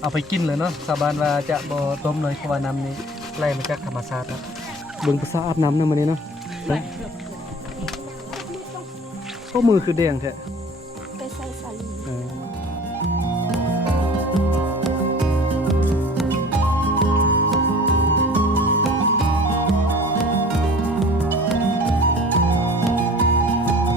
เอาไปกินเลยเนาะชาวบ้านว่าจะบ่ต้มเลยเพราะว่าน้ำนี้ไหลมาจากธรรมชาติครับเบิ่งภาษาอาบน้ำเนาะมื้อนี้เนาะไปโอ้มือคือแดงแท้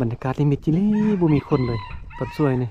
บบรรยากาศนี่มิดจิลี่บ่มีคนเลยปัดสวยนี่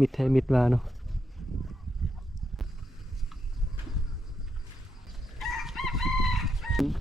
มิดแท้มิดว่าเนาะ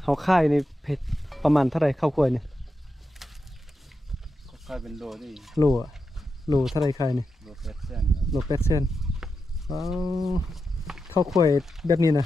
เฮาค่ายนี่เพชรประมาณเท่าไหร่ข้าวกล้วยนี่ก็กลายเป็นโลนี่โลอะโลเท่าไหร่ค่ายนี่โลแปดเส้นโลแปดเซนเอาข้าวกล้วยแบบนี้นะ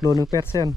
โลหนึ่งแปดเซน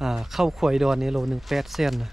อ่าข้าวกล้วยดอนนี่โลหนึ่งแปดเซนนะ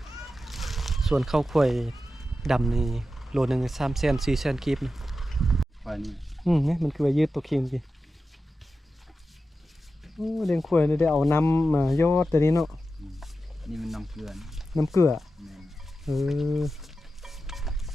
ส่วนข้าวกล้วยดำนี่โลหนึ่งสามเซนสี่เซนกีบนะไฟนี่อืมเนี่ยมันคือว่ายืดตัวคิงกี่โอ้เลี้ยงกล้วยนี่ได้เอาน้ำมายอดตัวนี้เนาะนี่มันน้ำเกลือนะน้ำเกลือแม่นเออ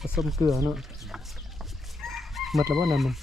ผสมเกลือเนาะหมดแล้วว่าน้ำมัน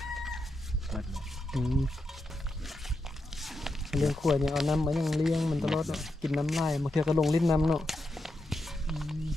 เปิดเลยอืมเลี้ยงกล้วยเนี่ยเอาน้ำมายังเลี้ยงมันตลอดเนาะกินน้ำลายบางทีก็ลงลิ้นน้ำเนาะอืม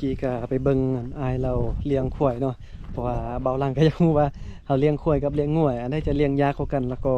กี้ก็ไปเบิ่งอายเราเลี้ยงควายเนาะเพราะว่าเบาลังก็ยังรู้ว่าเขาเลี้ยงควายกับเลี้ยงงัวอันใดจะเลี้ยงยากกว่ากันแล้วก็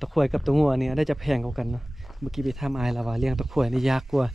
ตัวควายกับตัวงัวเนี่ยอันใดจะแพงกว่ากันเนาะเมื่อกี้ไปทำอายแล้วว่าเลี้ยงตัวควายนี่ยากกว่า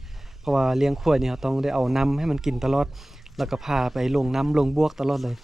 เพราะว่าเลี้ยงควายนี่เขาต้องได้เอาน้ำให้มันกินตลอด แล้วก็พาไปลงน้ำลงบวกตลอดเลย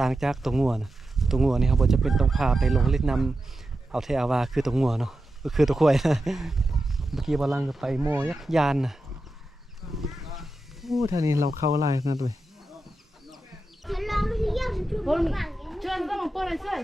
ต่างจากตัวงัวนะตัวงัวนี่เขาบอกจะเป็นต้องพาไปลงเล่นน้ำเอาเทอาว่าคือตัวงัวเนาะก็คือตัวควายเมื่อกี้บอลังก็ไปโมยักยานนะ อ้ท่านี้เราเข้าไล่นั่นเลย Hôn Chân có một cô này chơi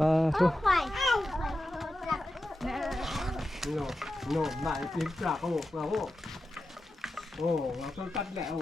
ปลาทุก Khoai โน่โน่หมายปีนกลับโอ้โหโอ้โอ้เราต้องตัดแหละโอ้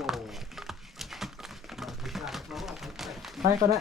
ไปก็ได้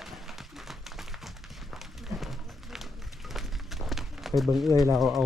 ไปเบิ่งเอ้ยเราเอา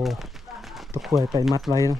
ตัวควายไปมัดไว้เนาะ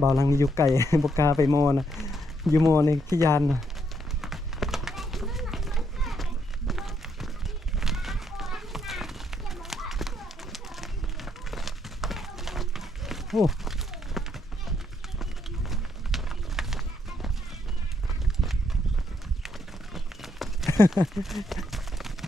บ่าวลังอยู่ไก่บกล้าไปโมนะอยู่โมในที่ยานนะโอ้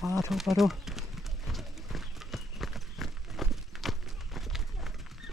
ปลาทูปลาทู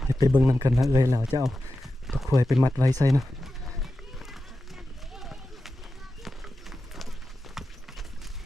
เดี๋ยวไปเบิ่งนำกันนะเอ้ยเราจะเอา ตะขวยไปมัดไว้ใส่เนาะ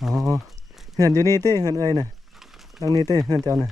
อ๋อเหือนอยู่นี่เต้เหือนเอ้ยน่ะตรงนี้เต้เหือนเจ้าน่ะ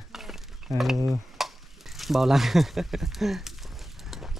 เออเบาลัง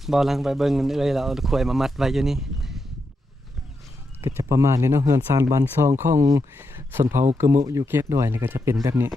เบาลังไปเบิ่งเอ้ยเราเอาตะขวยมามัดไว้อยู่นี่ก็จะประมาณนี้เนาะเหือนซานบันซองของสนเผากระมุอยู่เขตด้วยนี่ก็จะเป็นแบบนี้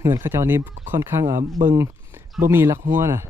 เหือนเขาเจ้านี้ค่อนข้างอะเบิงบ่มีลักหัวน่ะ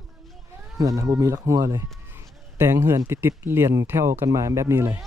เหือนนะบ่มีลักหัวเลย แต่งเหือนติดติดๆเลียนแถวกันมาแบบนี้เลย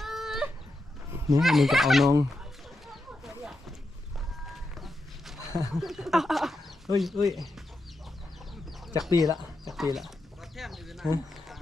นี่อันนี้ก็เอาน้องเฮ้ยเฮ้ยจักปีละจักปีละ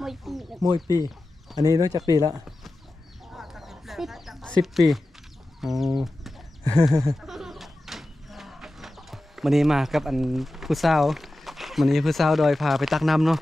Mùi vị มวยปี อันนี้รู้จักปีละสิบปีอ๋อวันนี้มากับอันผู้สาววันนี้ผู้สาวดอยพาไปตักน้ำเนาะ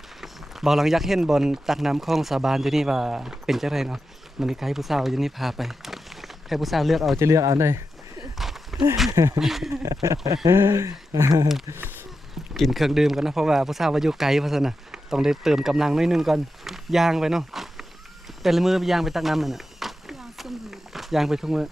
บอกหลังอยักเห็นบนตักน้ำคลองสาบานอยู่นี่ว่าเป็นเจ้าไรเนาะวันนี้ไกด์ผู้สาวอยู่นี่พาไปให้ผู้สาวเลือกเอาจะเลือกเอาได้กินเครื่องดื่มกันนะเพราะว่าผู้สาวว่าอยู่ไกลเพราะฉะนั้นต้องได้เติมกำลังหน้อยหนึงก่อนย่างไปเนาะเป็นละมือไปย่างไปตักน้ำนั่นน่ะ Yang sum ย่างไปทุกมื้อ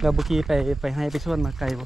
เราเมื่อกี้ไปไปให้ไปชวนมาไกลบ่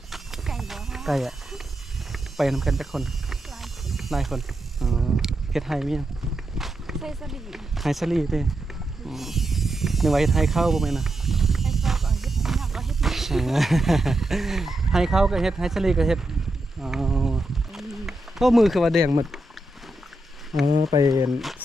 Cày bó ไกลอะไปนำกันแต่คนหลายคนอ๋อเฮ็ ดไห้มีหยัง Xây gia đình ไห้สลีเด้อ๋อนึกว่าเฮ็ดไห้เข้าบ่แม่นนะ Hay sao có hết Nào có hết เออไห้เข้าก็เฮ็ดไห้สลีก็เฮ็ดอ๋อโอ้มือคือว่าแดงหมดเออไป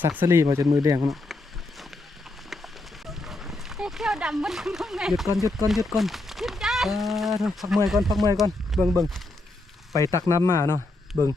ซักสลีมาจนมือแดงเนาะ Hay theo đầm vẫn không ห mẹ ยุดก่อนหยุดก่อนหยุดก่อน Chết cha เออพักเมื่อยก่อนพักเมื่อยก่อนเบิ่งเบิ่งไปตักน้ำมาเนาะเบิ่ง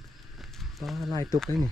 ปลาลายตุกได้นี่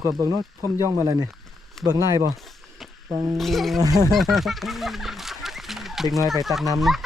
ขวบเบิ่งเนาะพ่มย่องมาอะไรเนี่ยเบิ่งลายบ่เบิ่งเด็กน้อยไปตักน้ำเนาะ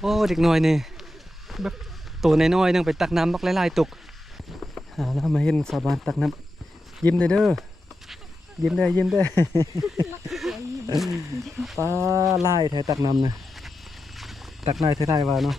โอ้เด็กน้อยนี่แบบตัวน้อยๆนึงไปตักน้ำบักหลายๆตกหาแล้วมาเห็นสาวบ้านตักน้ำยิ้มได้เด้อยิ้มได้ยิ้มได้ ปลาไล่ไทยตักน้ำนะตักนายไทยได้ว่าเนาะ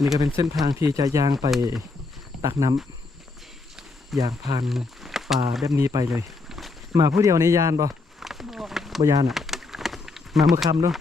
นี่ก็เป็นเส้นทางที่จะย่างไปตักน้ำย่างผ่านป่าแบบนี้ไปเลย มาผู้เดียวในยานบ่บอกบ่ยานอะ มาเมื่อคำเนาะ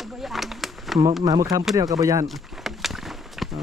กบยานมามาเมื่อคำผู้เดียวกับบยานอ๋อ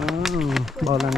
เบาลัง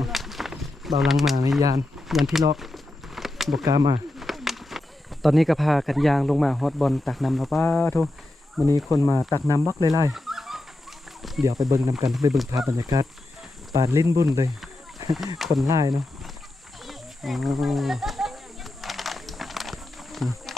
เบาลังมาในยานยานพี่ล็อกบกกล้ามา ตอนนี้ก็พากันยางลงมาฮอตบอลตักน้ำแล้วป้าทุกวันนี้คนมาตักน้ำบักไล่ๆเดี๋ยวไปเบิ่งนำกันไปเบิ่งภาพบรรยากาศปานลิ้นบุญเลย คนไล่เนาะ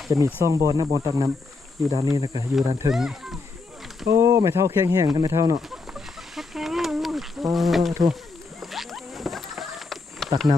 จะมีซ่องบอลนะบอลตักน้ำอยู่ด้านนี้แล้วก็อยู่ด้านถึงโอ้ไม่เท่าแข็งแห้งกันไม่เท่าเนาะแค่มุ้งโอ้ทุตักน้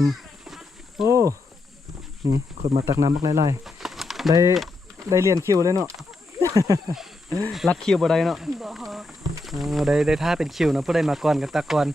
ำโอ้คนมาตักน้ำบักไล่ๆ ได้ได้เรียนคิวเลยเนาะ รัดคิวบ่ได้เนาะบอกเออได้ได้ท่าเป็นคิวเนาะผู้ใดมาก่อนกับตักก่อน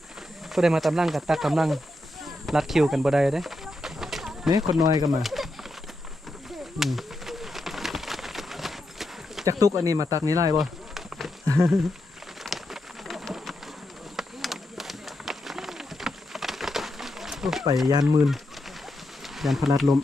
ผู้ใดมาตำลังกับตักกำลังรัดคิวกันบ่ได้เด้นี่คนน้อยก็มาอืมจักตุกอันนี้มาตักนี้ไล่บ่โอ้ไปยานหมื่นยานพลัดลม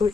อุ้ย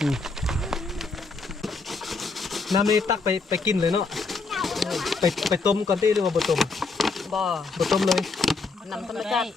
อืมน้ำนี้ตักไปไปกินเลยเนาะไปไปต้มก่อนที่หรือว่าบ่ต้มบ่บ่ต้มเลยนำธรรมชาติ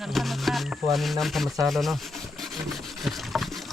นำธรรมชาติเพราะว่านี่น้ำธรรมชาติแล้วเนาะ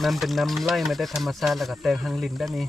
น้ำเป็นน้ำไล่มาได้ธรรมชาติแล้วก็แตงหังลินด้านนี้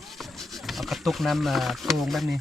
เอากระตุกน้ำมาตูงด้านนี้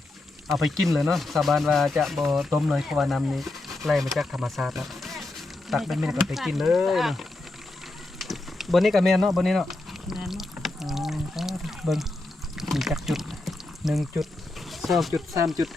เอาไปกินเลยเนาะสาบานว่าจะบ่ต้มเลยเพราะว่าน้ำนี้ไล่มาจากธรรมชาติแล้วตักเป็นเม็ดก็ไปกินเลยเนาะ บนนี้ก็แม่นเนาะบนนี้เนาะแม่นบ่อ๋อเบิ้งมีจักจุดหนึ่งจุดสองจุดสามจุด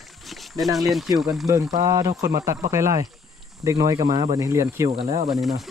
ได้นางเรียนคิวกันเบิ้งป้าทุกคนมาตักปักไล่ๆเด็กน้อยก็มาบัดนี้เรียนคิวกันแล้วบัดนี้เนาะ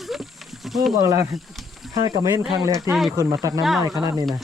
โอ้บอกละถ้ากระเม็นครั้งแรกที่มีคนมาตักน้ำไล่ขนาดนี้นะ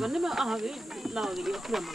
วันนี้มาเอาอีเราอีกเพื่อนมา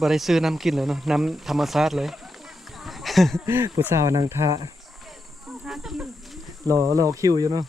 บ่ได้ซื้อน้ำกินเลยเนาะน้ำธรรมชาติเลย ผู้สาวนางท่าท่าคิว รอรอคิวอยู่เนาะ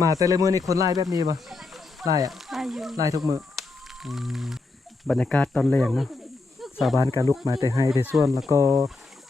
มาแต่ละมือนี่คนไล่แบบนี้ปะไล่อะได้อยู่ไล่ทุกมืออืมบรรยากาศตอนแรงเนาะสาบานการลุกมาแต่ให้แต่ส่วนแล้วก็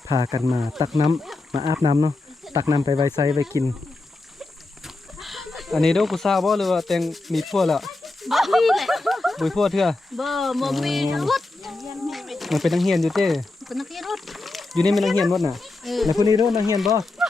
พากันมาตักน้ำมาอาบน้ำเนาะตักน้ำไปไว้ใส่ไว้กิน อันนี้เด้อผู้สาวบ่หรือว่าแต่งมีพวกแล้วบ่มีแหละบุยพวกเถื่อบ่บ่มีทั้งหมดมันเป็นนักเรียนอยู่เจ้เป็นนักเรียนรถอยู่นี่เป็นนักเรียนหมดน่ะเออแล้วผู้นี้เด้อนักเรียนบ่แม่นแหละ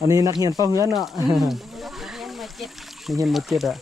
อันนี้นักเรียนเฝ้าเฮือนเนาะนักเรียนมาเจ็ดนักเรียนหมดเจ็ดอะ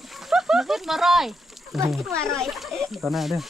นักเรียนมาร้อยตอนหน้าเด้อ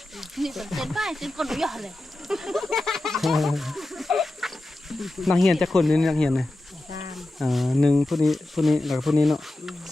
นี่เป็นเส้นไปเส้นคนเยอะเลยนักเรียนจักคนนี่นักเรียนเนี่ยตามอ่าหนึ่งผู้นี้ผู้นี้แล้วก็ผู้นี้เนาะ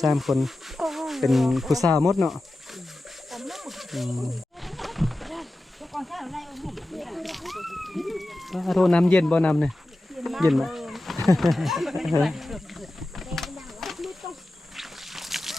สามคนเป็นผู้สาวหมดเนาะอืมอ่าโทษน้ำเย็นบ่น้ำเนี่ย เย็นไหม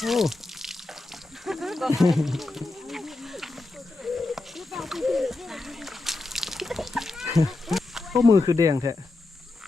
โอ้โอ้มือคือแดงแท้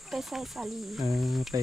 ไปใส่สาลีเออไป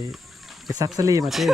ไปซักสลีมาเจ้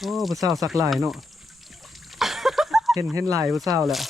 โอ้ผู้สาวสักลายเนาะเห็นเห็นลายผู้สาวแหละ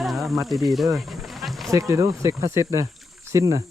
อ่า มัดดีๆเด้อเซ็กเด้อดูเซ็กพาเซ็ตเด้อสิ้นน่ะ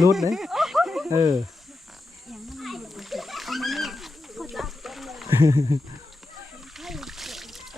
รูดเด้อเออ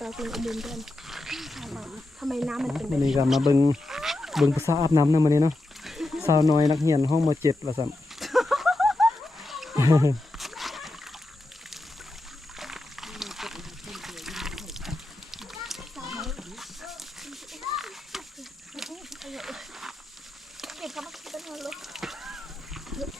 เราเป็นอมุมเดินทำไมน้ำมันเป็นวันนี้ก็มาเบิงเบิงผู้สาอาบน้ำนำมื้อนี้เนาะสาวน้อยนักเรียนห้องม .7 ว่าซั่นเด็กเขาม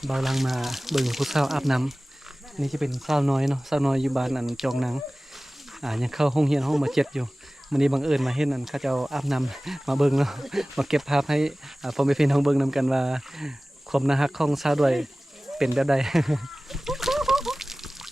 เบาลังมาเบิ่งผู้าอาบน้ำนี่จะเป็นสาวน้อยเนาะสาวน้อยอยู่บ้านอันจองหนังอ่ายังเข้าห้องเรียนห้องมาเจ็ดอยู่มันนี้บังเอิญมาเห็นอันเขาเจะอาบน้ำมาเบิ่งเนาะมาเก็บภาพให้อ่าพ่อแม่พี่น้องเบิ่งนํกันว่าความน่ารักของสาวด้วยเป็นแบบใด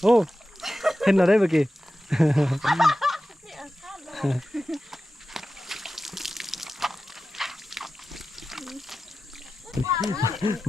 โอ้เห็นเราได้เมื่อกี้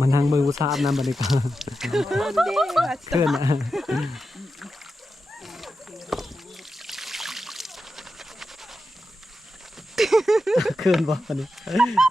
มานั่งเบิ่งผู้สาวอาบน้ำบัดนี้ก็เพื่อนนะเคื่อนบ่วันนี้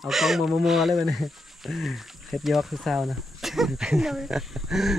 เอากล้องมามัวๆเลยวันนี้เฮ็ดยอกคือเศร้านะ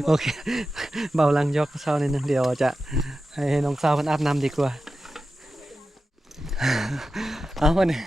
โอเคเบาลังยอกคือเศร้านิดนึงเดี๋ยวจะให้น้องสาวเพิ่นอาบน้ำดีกว่าเอาวันนี้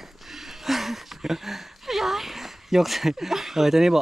ยกใส่เออจะนี่บ่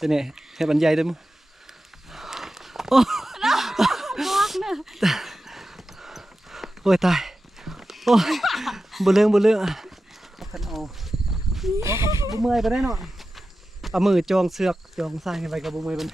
จะนี่เฮ็ดบรรยายได้มั้ยโอ้ยตายโอ้ยบ่เรื่องบ่เรื่องอะคันเอาบบ่เมื่อยไปได้เนาะเอามือจองเสือกจองสร้างไปกับบ่เมื่อยมัน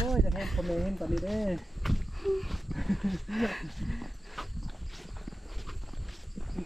โอ้ยจะแทนคอมเมนต์ตอนนี้เด้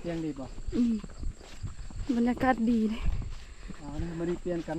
เตียงดีบ่บรรยากาศดีเลยเอานะมาดีเปลี่ยนกัน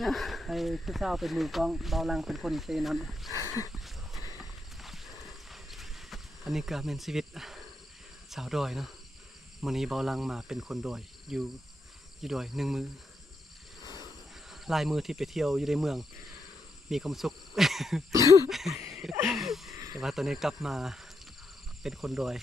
เนาะให้ผู้สาวเป็นมือกลองเบาลังเป็นคนเตน้ำอันนี้ก็เป็นชีวิตสาวดอยเนาะมื้อนี้เบาลังมาเป็นคนดอยอยู่อยู่ดอยหนึ่งมือลายมือที่ไปเที่ยวอยู่ในเมือง มีความสุข แต่ว่าตอนนี้กลับมาเป็นคนดอย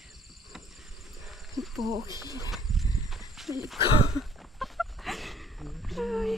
โปโอเ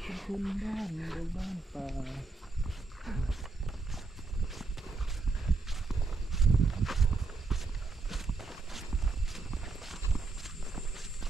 คคุณบ้านบ้านป่า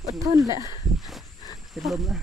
อดทนแหละเป็นลมนะ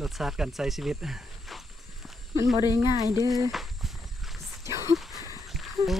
รสชาติการใช้ชีวิต มันบ่ได้ง่ายเด้อโอ้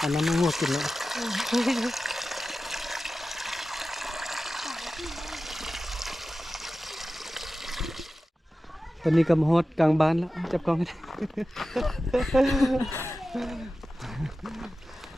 อันนั้นไม่หัวกินแล้วตอนนี้ก็มาฮอดกลางบ้านแล้วเอาจับกล้องให้ได้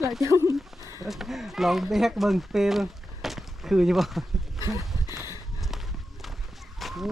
เราจะลองแบกเบิ่งเปเบิ่งคืออยู่บ่โอ้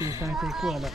มีสร้างใจขั้วแล้ว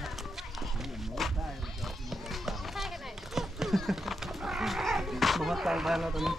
บอกว่าตายบ้านเราตอนนี้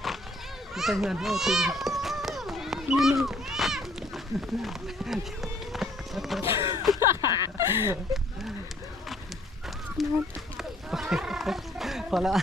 ไม่ใช่เงินโอ้จริงพอแล้ว